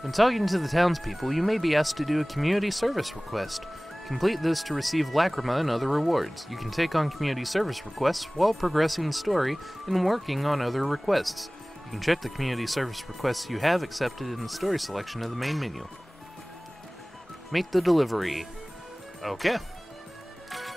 When talking to the townspeople, you may be asked to do a community service request. Complete this to receive lacrima and other rewards. You can take on community service requests while progressing the story and working on other requests. You can check the community service requests you have accepted in the story selection of the main menu. Make the delivery. Okay.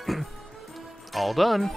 All done.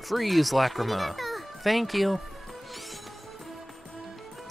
Freeze, Lacrima. Thank you.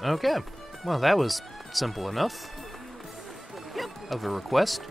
Okay. Well, that was simple enough of a request.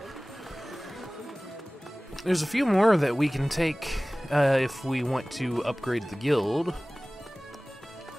There's a few more that we can take uh, if we want to upgrade the guild.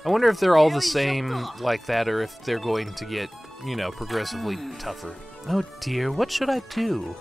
I wonder if they're all the same like that or if they're going to get, you know, progressively tougher. Oh dear, what should I do?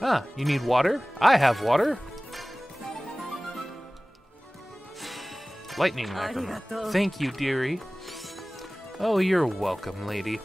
Ah, you need water? I have water. Lightning Lacrima. Thank you, dearie. Oh, you're welcome, lady.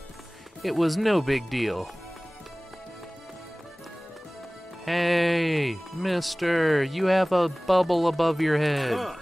It was no big deal. Hey, mister, you have a bubble above your head. Ah,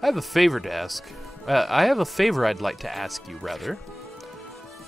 I have a favor to ask. Uh, I have a favor I'd like to ask you, rather.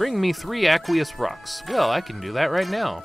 Bring me three aqueous rocks. Well, I can do that right now.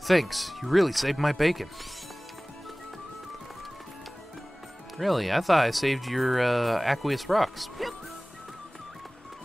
Thanks. You really saved my bacon. Really? I thought I saved your uh, aqueous rocks.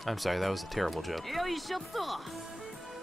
I'm sorry, that was a terrible joke.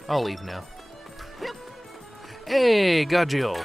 I'll leave now. Hey, Gajeel!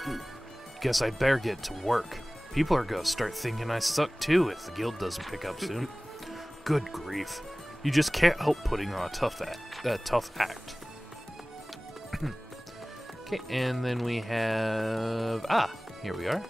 Guess I better get to work. People are gonna start thinking I suck too if the guild doesn't pick up soon. Good grief. You just can't help putting on a tough act. A tough act. okay, and then we have... Ah, here we are.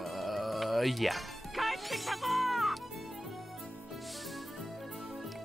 Uh, yeah.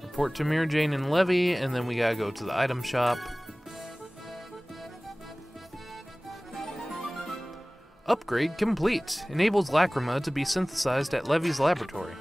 Report to Mirajane and Levy, and then we gotta go to the item shop. Upgrade complete. Enables Lacrima to be synthesized at Levy's laboratory.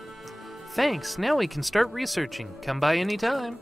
Thanks, now we can start researching. Come by anytime.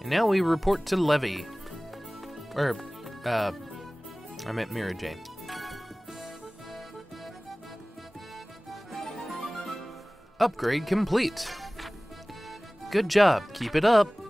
And now we report to Levy. Or, uh, I meant Mirajane. Upgrade complete. Good job. Keep it up.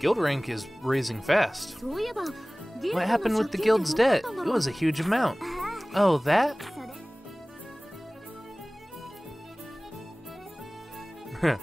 Guild rank is raising fast. What happened with the guild's debt? It was a huge amount. Oh, that?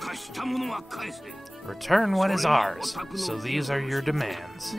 Return what is ours. So these are your demands.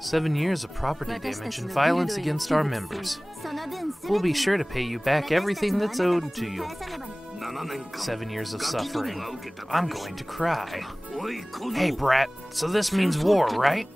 Seven years of property damage and violence against our members. We'll be sure to pay you back everything that's owed to you. Seven years of suffering. I'm going to cry. Hey, brat, so this means war, right?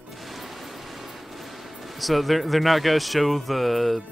So they're, they're not gonna show the...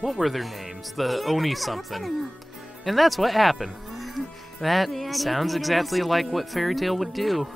What were their names? The Oni something. And that's what happened. That sounds exactly like what Fairy Tail would do.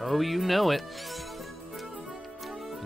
Oh, you know it.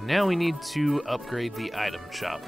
Now we need to upgrade the item shop.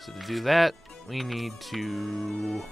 So to do that, we need to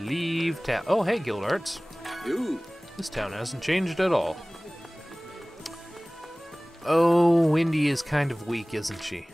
leave town. Oh, hey, Gildarts. Ooh. This town hasn't changed at all. Oh, Wendy is kind of weak, isn't she?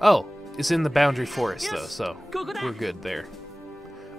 Oh, it's in the boundary forest, though, so we're good there.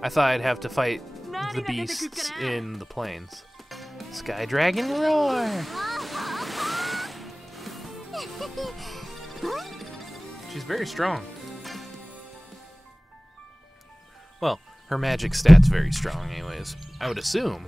I thought I'd have to fight the beasts in the plains. Sky Dragon Roar! She's very strong. Her magic stat's very strong anyways. I would assume.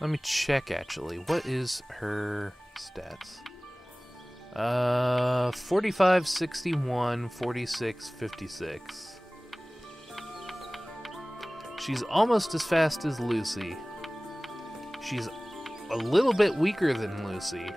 Let me check, actually. What is her stats? Uh, 45, 61, 46, 56. She's almost as fast as Lucy. She's a little bit weaker than Lucy.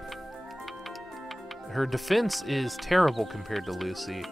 Her defense is terrible compared to Lucy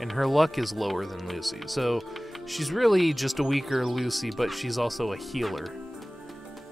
and her luck is lower than Lucy. So she's really just a weaker Lucy, but she's also a healer.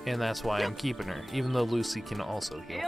And that's why I'm keeping her, even though Lucy can also heal.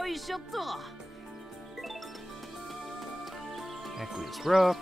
Aqueous Rock.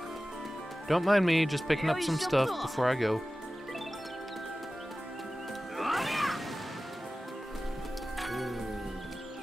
Don't mind me, just picking up some stuff before I go.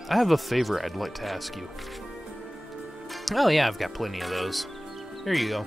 I have a favor I'd like to ask you. Oh yeah, I've got plenty of those. Here you go.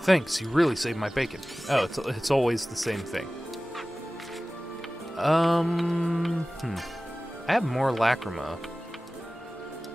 Thanks, you really saved my bacon. Oh, it's it's always the same thing. Um, hmm. I have more lacrima.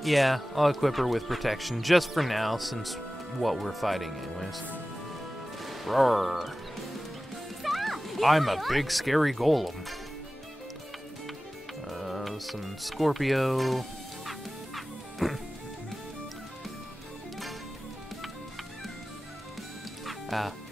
Yeah, I'll equip her with protection just for now, since what we're fighting, anyways. Roar. I'm a big scary golem. Uh, some Scorpio.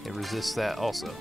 It resists that also.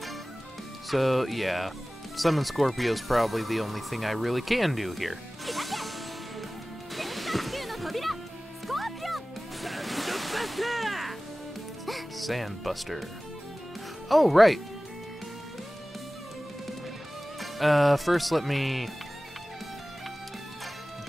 So, yeah. Summon Scorpio's probably the only thing I really can do here. Sandbuster. Oh, right! Uh, first let me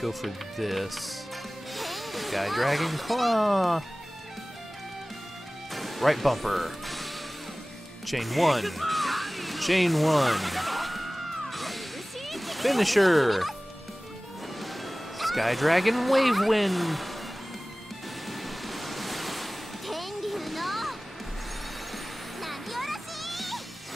go for this. Guy Dragon Claw! Right bumper. Chain one. Chain one. Finisher. Sky Dragon Wave Wind.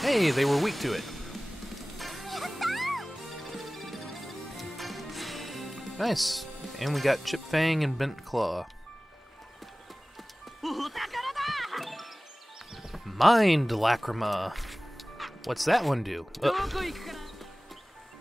Hey, they were weak to it. Nice and we got Chip Fang and Bent Claw. Mind Lacrima. What's that one do? Uh,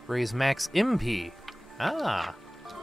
raise max MP. Ah,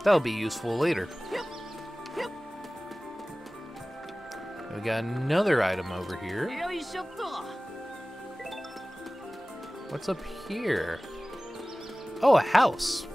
that'll be useful later. We got another item over here. What's up here? Oh, a house.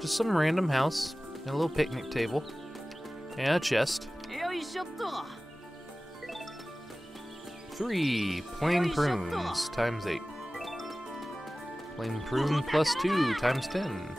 Just some random house. And a little picnic table. And a chest. Three plain prunes times eight. Plain prune plus two times ten.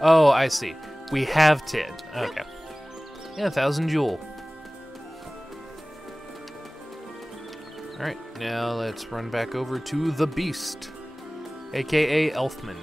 Oh, I see. We have ten. Okay. And a thousand jewel. Alright, now let's run back over to the beast. AKA Elfman.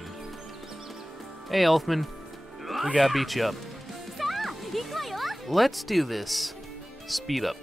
Hey Elfman. We gotta beat you up. Let's do this. Speed up.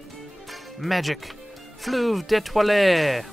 Magic. Fleuve d'étoiles.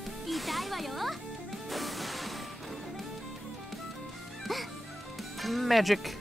Magic.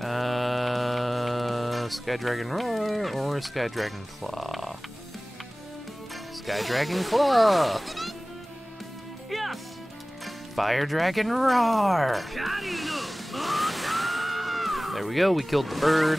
Uh, Sky Dragon Roar or Sky Dragon Claw? Sky Dragon Claw! Yes! Fire Dragon Roar! There we go, we killed the bird.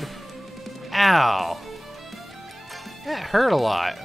Ow! That hurt a lot.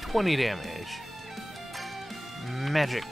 20 damage. Magic.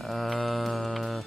Uh,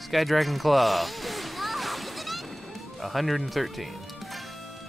Sky Dragon Claw. 113.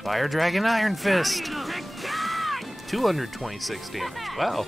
Fire Dragon Iron Fist. 226 damage. Wow.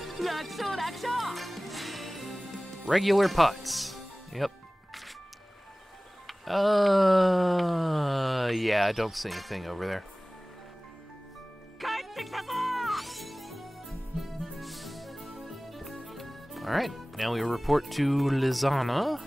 Regular pots. Yep. Uh, yeah, I don't see anything over there. Alright, now we report to Lisanna.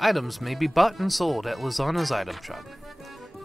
Items may be bought and sold at Lisanna's item shop.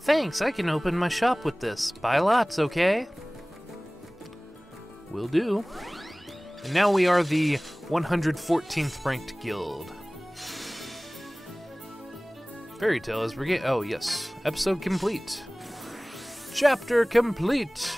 Thanks, I can open my shop with this. Buy lots, okay? Will do. And now we are the 114th ranked guild. Fairy Tail is brigade. Oh, yes. Episode complete. Chapter complete.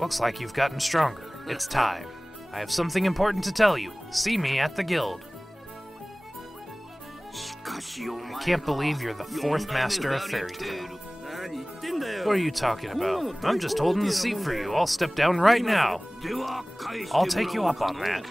Looks like you've gotten stronger. It's time. I have something important to tell you. See me at the guild. I can't believe you're the fourth master of Fairy Tail. What are you talking about? I'm just holding the seat for you. I'll step down right now. I'll take you up on that.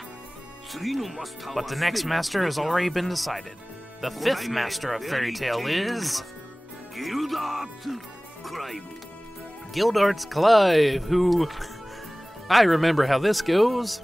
But the next master has already been decided. The fifth master of Fairy Tail is... Gildarts Clive, who... I remember how this goes.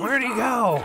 Where'd he go?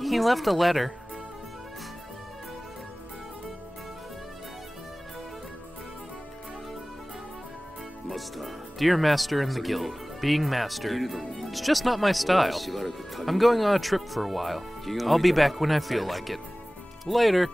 He left a letter. Dear Master in the Guild, being Master, it's just not my style. I'm going on a trip for a while. I'll be back when I feel like it. Later.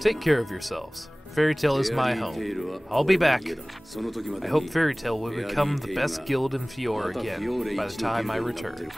Take care of yourselves. Fairy Tail is my home. I'll be back. I hope Fairy Tail will become the best guild in Fiore again by the time I return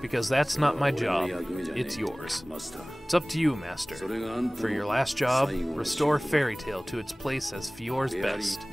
because that's not my job, it's yours. It's up to you, Master. For your last job, restore Fairy Tail to its place as Fiore's best.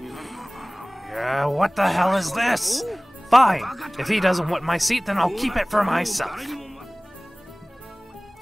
Yeah, what the hell is this? Fine! If he doesn't want my seat, then I'll keep it for myself!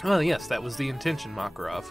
Well, yes, that was the intention, Makarov.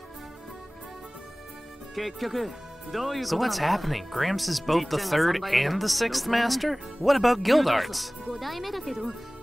So what's happening? Gramps is both the third and the sixth master? What about Gildarts?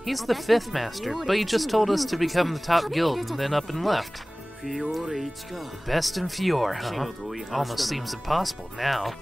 He's the fifth master, but he just told us to become the top guild and then up and left. The best in Fiore, huh? Almost seems impossible now.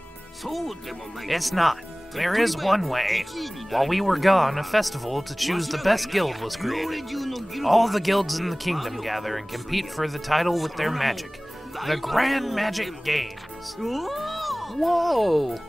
It's not. There is one way. While we were gone, a festival to choose the best guild was created. All the guilds in the kingdom gather and compete for the title with their magic. The Grand Magic Games. Whoa!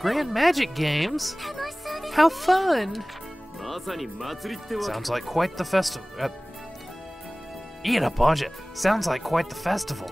Grand Magic Games? How fun! Uh, sounds like quite the festival. Uh, eat a budget. Sounds like quite the festival.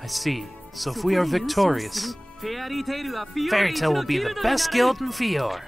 I see. So if we are victorious, Fairy Tail will be the best guild in Fiore.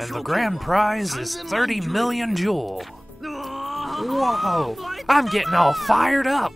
And the grand prize is 30 million jewel. Whoa! I'm getting all fired up!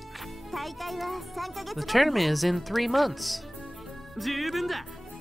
The tournament is in three months.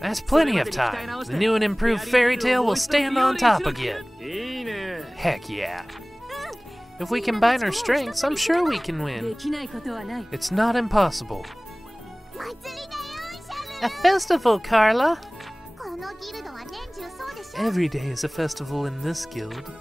That's plenty of time. The new and improved Fairy Tail will stand on top again. Heck yeah. If we combine our strengths, I'm sure we can win. It's not impossible. A festival, Carla! Every day is a festival in this guild.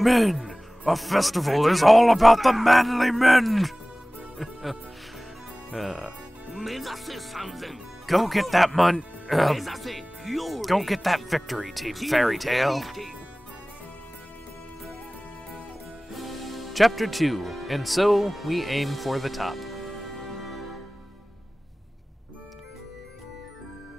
Men! A festival is all about the manly men! uh. Go get that mun. Um, go get that victory, Team Fairy Tail. Chapter 2 And So We Aim for the Top.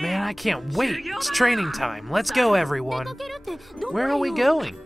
Man, I can't wait! It's training time! Let's go, everyone! Where are we going?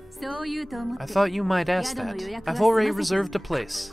I thought you might ask that. I've already reserved a place.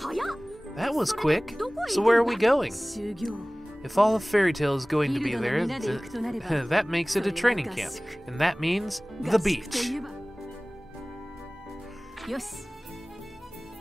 That was quick. So where are we going? If all of Fairy Tail is going to be there, th that makes it a training camp. And that means the beach.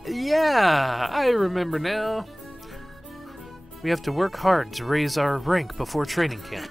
Yeah, I remember now. We have to work hard to raise our rank before training camp.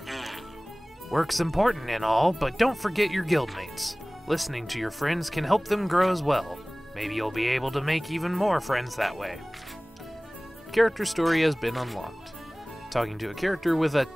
Work's important and all, but don't forget your guildmates. Listening to your friends can help them grow as well. Maybe you'll be able to make even more friends that way. Character story has been unlocked. Talking to a character with a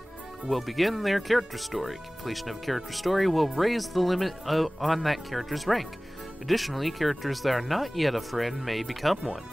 will begin their character story. Completion of a character story will raise the limit uh, on that character's rank. Additionally, characters that are not yet a friend may become one.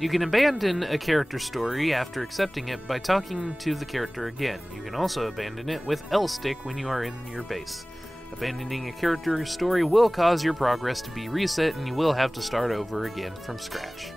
You can abandon a character story after accepting it by talking to the character again. You can also abandon it with L stick when you are in your base. Abandoning a character story will cause your progress to be reset and you will have to start over again from scratch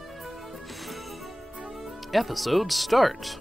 episode start.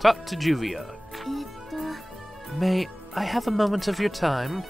Top to Juvia. May I have a moment of your time?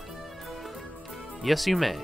Yes, you may.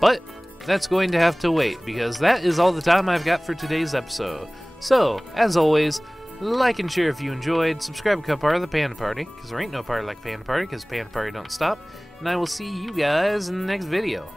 But that's going to have to wait, because that is all the time I've got for today's episode. So, as always, like and share if you enjoyed, subscribe to part of the Panda Party, because there ain't no party like Panda Party, because Panda Party don't stop, and I will see you guys in the next video.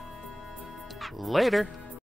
Later!